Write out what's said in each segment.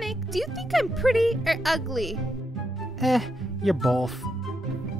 Sonic, do you think I'm pretty or ugly? Eh, you're both.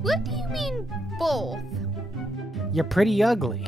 What do you mean, both? You're pretty ugly.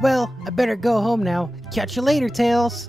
Well, I better go home now. Catch you later, Tails.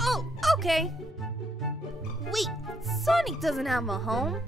Oh, okay. Wait, Sonic doesn't have a home.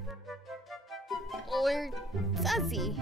Or does he?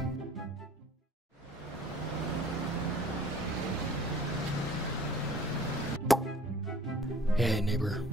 Hey, neighbor.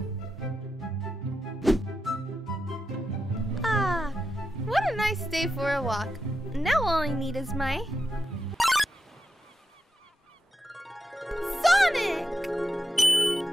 Ah, what a nice day for a walk. Now all I need is my... Sonic!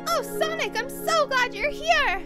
Oh, Sonic, I'm so glad you're here!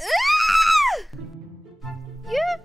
Ah! You're...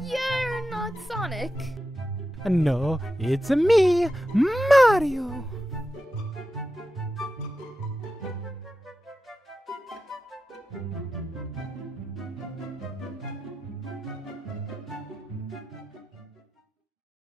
you're not Sonic. No, it's me, Mario.